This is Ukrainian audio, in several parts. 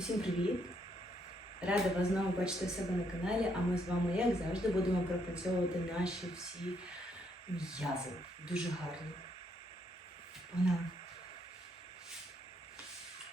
Усім привіт! Рада вас знову бачити в себе на каналі, а ми з вами, як завжди, будемо пропрацьовувати наші всі м'язи. Дуже гарні. Погнали.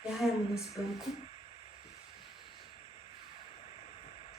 Лягаємо на спинку.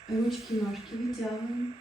Ручки, ножки відтягуємо.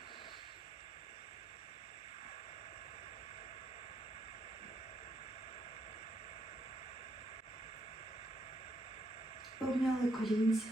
Обняли колінця.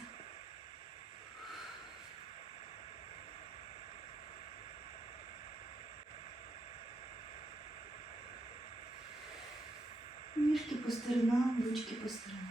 Ніжки по сторонам, ручки по сторонам.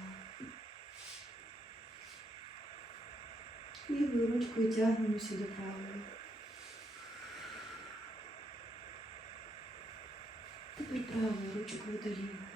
Лівою ручкою тягнемося до правої. Тепер правою ручкою до лівої.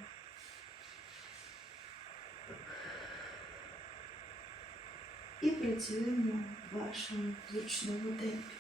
І працюємо в вашому зручному темпі.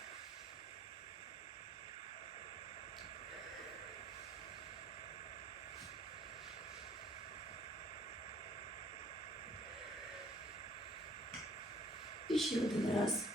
І ще один раз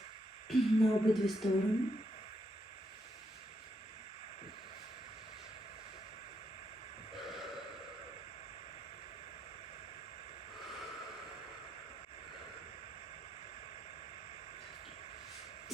на обидві сторони.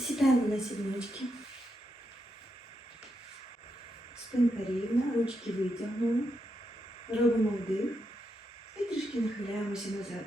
Сідаємо на сіднички. Спинка рівна, ручки витягнули. Робимо вдих і трішки нахиляємося назад.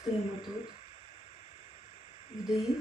Стоїмо тут. Вдих.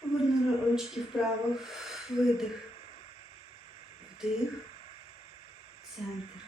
Повернули ручки вправо. Видих. Вдих. Центр.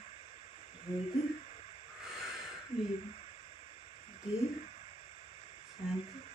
Видих. Ліво. Вдих. Центр.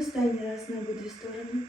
Останній раз на обидві сторони.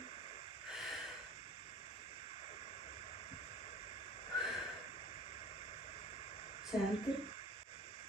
Центр.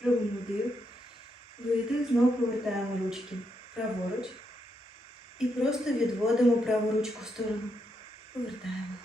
Робимо вдих. Видих. Знову повертаємо ручки праворуч. І просто відводимо праву ручку в сторону. Повертаємо.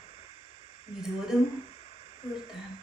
Відводимо. Повертаємо.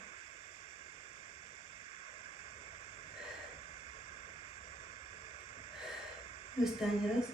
Останній раз.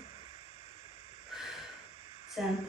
Центр.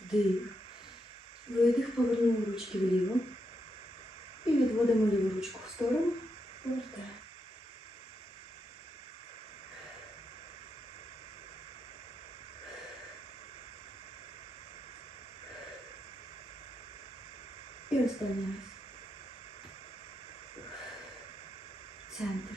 Вдих. Видих, повернуємо ручки вліво. І відводимо ліву ручку в сторону. Повертаємо. І останній раз. Центр.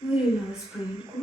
Вирівняли спинку.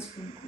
Спинку.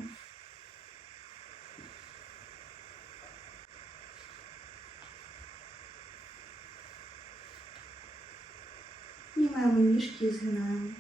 Знімаємо ніжки і згинаємо.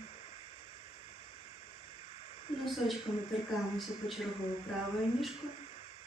Носочками торкаємося почергово правою ніжкою.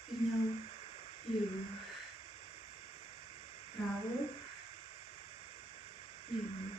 Підняли. Лівою. Правою. Лівою.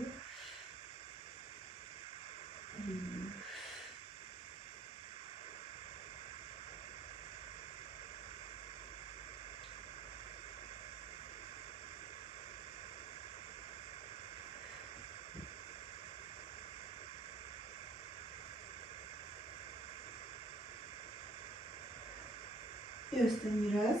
І останній раз.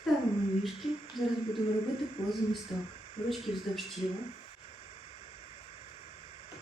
Ставимо ніжки. Зараз будемо робити позу місток. Ручки вздовж тіла.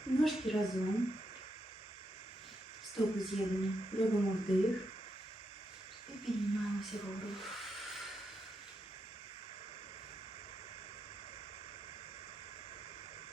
Ножки разом. Стопи з'єднані. Робимо вдих. І піднімаємося вгору.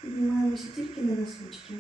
Піднімаємося тільки на носочки.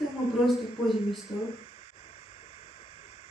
Робимо просто в позі місток.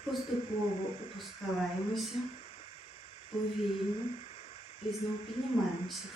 Поступово опускаємося, повільно і знову піднімаємося.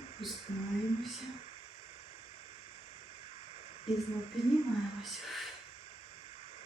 Опускаємося. І знову піднімаємося.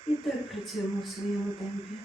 І так працюємо в своєму темпі.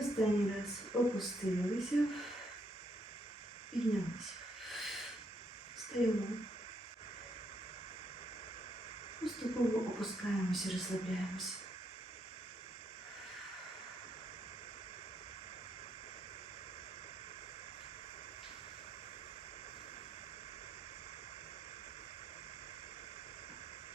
Останній раз опустилися, піднялися. Стаємо. Поступово опускаємося, розслабляємося.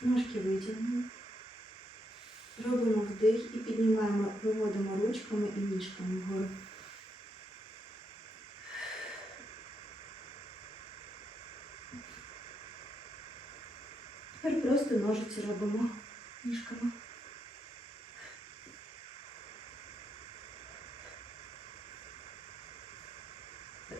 Ножки витягнемо. Вдих і піднімаємо, виводимо ручками і ніжками вгору. Тепер просто ножиці робимо ніжками.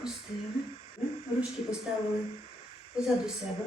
Опустили. Ручки поставили позаду себе.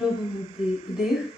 Робимо вди- вдих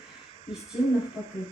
і стіл навпаки.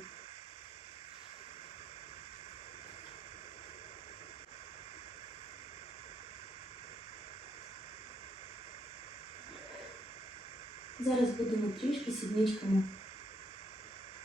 Зараз будемо трішки сідничками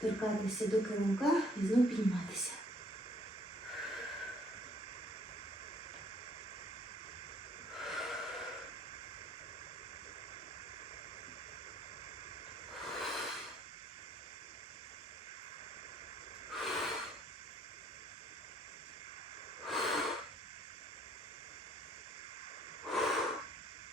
торкатися до килимка і знову підніматися.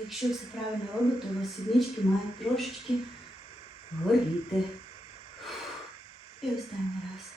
Якщо все правильно робить, то у вас сіднички мають трошечки горіти. І останній раз.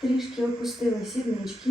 Трішки опустили сіднички,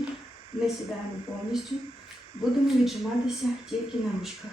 не сідаємо повністю. Будемо віджиматися тільки на ручках.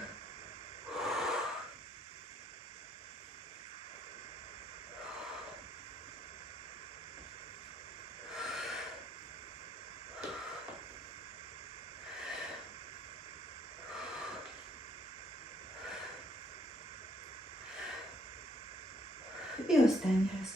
останній раз.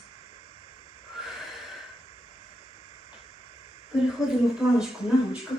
Переходимо в планочку на ручках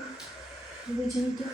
витягнутих.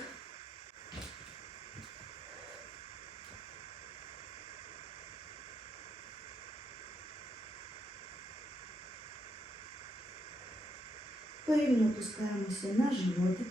Повільно опускаємося на животик.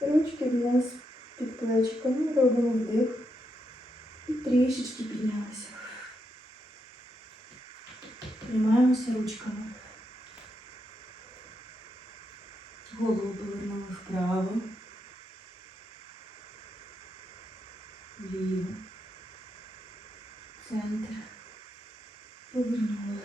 Ручки в нас під Плечиками, робимо вдих і трішечки піднялися. Тримаємося ручками. Голову повернули вправо. Вліво. Центр. Повернули.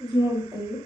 Знову вдих.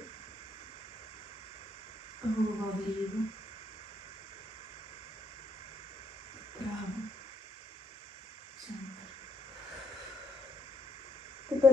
Голова вліво.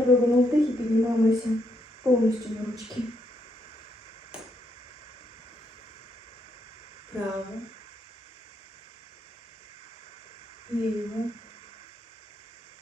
Тепер робимо вдих і піднімаємося повністю на ручки. Право. Ліво.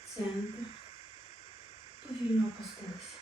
Центр. Повільно опустилися.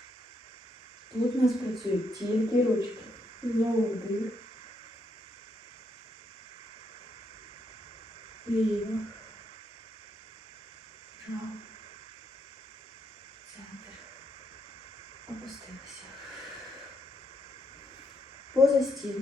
Тут у нас працюють тільки ручки. Знову вдих. Ліво. Поза стіл.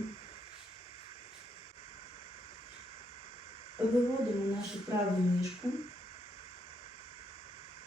Виводимо нашу праву ніжку.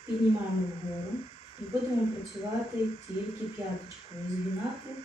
Піднімаємо вгору. І будемо працювати тільки п'яточкою. Згинати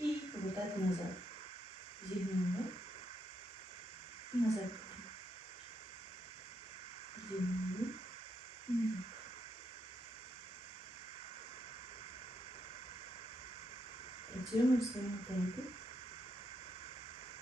і повертати назад. Зігнули. І назад. Зігнули. І назад. Працюємо в своєму темпі.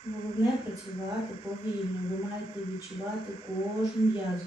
Головне працювати повільно. Ви маєте відчувати кожну м'язу.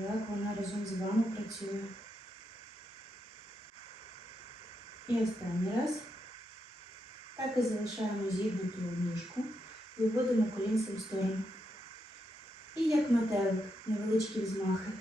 Як вона разом з вами працює. І останній раз. Так і залишаємо зігнуту ніжку. Виводимо колінцем в сторону. І як метелик, невеличкі взмахи.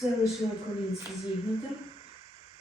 Залишили колінці зігнутим.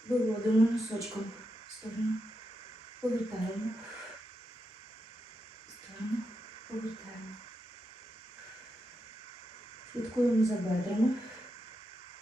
Виводимо носочком в сторону. Повертаємо. В сторону. Повертаємо. Слідкуємо за бедрами.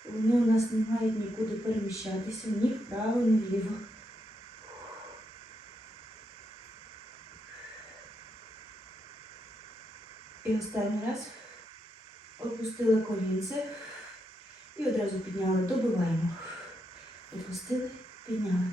Вони у нас не мають нікуди переміщатися ні вправо, ні вліво. І останній раз опустили колінце і одразу підняли, добиваємо. Опустили, підняли.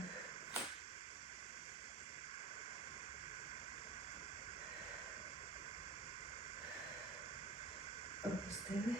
Опустили.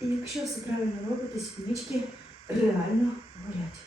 І якщо все правильно робите, сіднички реально горять.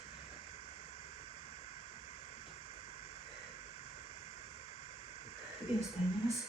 І останній раз.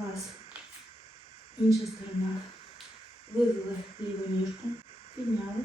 Клас. Інша сторона. Вивели ліву ніжку, підняли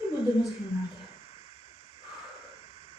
і будемо згинати.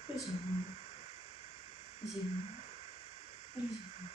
Розігнули. Зігнули. Розігнули.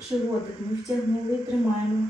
Животик ми втягнули і тримаємо.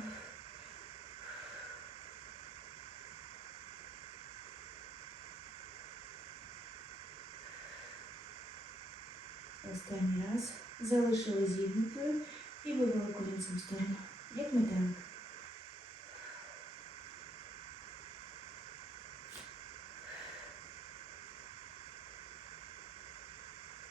Останній раз залишили зігнутою і вивели колінцем в сторону, як метелик.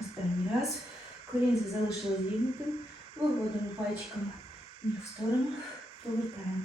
Останній раз. Колінце залишили зігнутим, виводимо пальчиками ніг в сторону, повертаємо.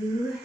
Вивели.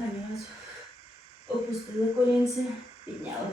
Останній раз. Опустили колінце, підняли.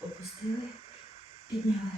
Опустили, підняли.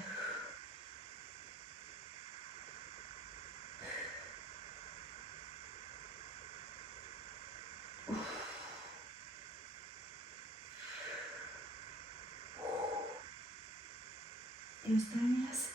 І останній раз.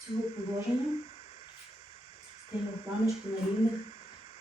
З цього положення стаємо планочку на рівних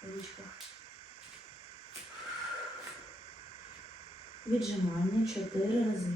ручках. Віджимання чотири рази.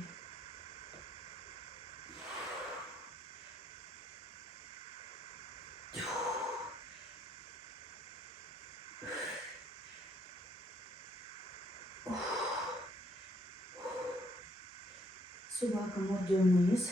Собака мордою вниз.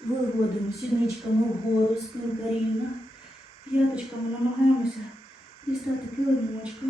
Виводимо сідничками вгору, спинка рівна. П'яточками намагаємося дістати килимочка.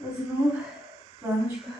Знову планочка.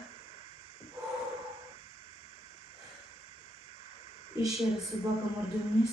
І ще раз собака мордою вниз.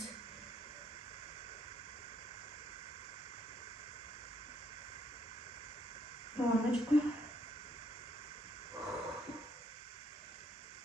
Планочку.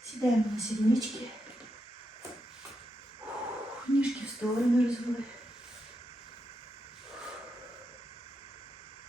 Сідаємо на сіднички. Сторону розвели.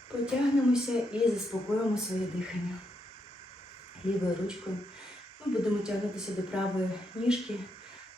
Потягнемося і заспокоїмо своє дихання. Лівою ручкою ми будемо тягнутися до правої ніжки,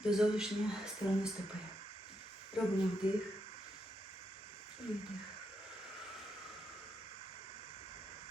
до зовнішньої сторони стопи. Робимо вдих Видих.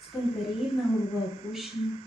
Спинка рівна, голова опущена.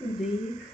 Вдих.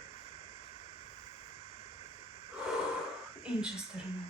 Інша сторона.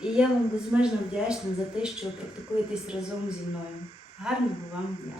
І я вам безмежно вдячна за те, що практикуєтесь разом зі мною. Гарного вам дня!